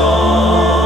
nós.